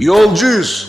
Yolcuyuz.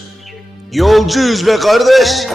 Yolcuyuz be kardeş.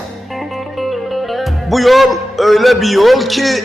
Bu yol öyle bir yol ki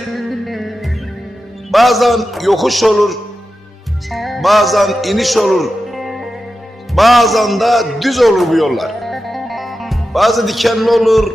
bazen yokuş olur, bazen iniş olur, bazen de düz olur bu yollar. Bazı dikenli olur,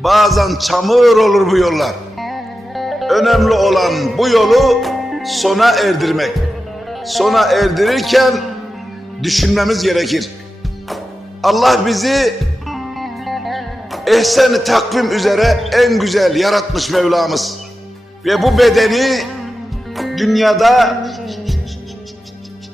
bazen çamur olur bu yollar. Önemli olan bu yolu sona erdirmek. Sona erdirirken düşünmemiz gerekir. Allah bizi ehsen takvim üzere en güzel yaratmış Mevlamız. Ve bu bedeni dünyada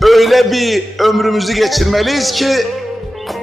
öyle bir ömrümüzü geçirmeliyiz ki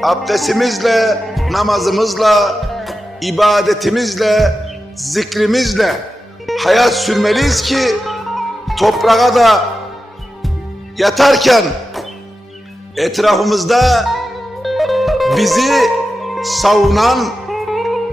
abdestimizle, namazımızla, ibadetimizle, zikrimizle hayat sürmeliyiz ki toprağa da yatarken etrafımızda bizi savunan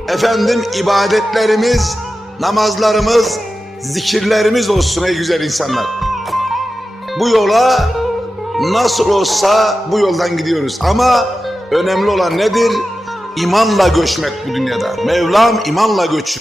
efendim ibadetlerimiz, namazlarımız, zikirlerimiz olsun ey güzel insanlar. Bu yola nasıl olsa bu yoldan gidiyoruz ama önemli olan nedir? İmanla göçmek bu dünyada. Mevlam imanla göçür.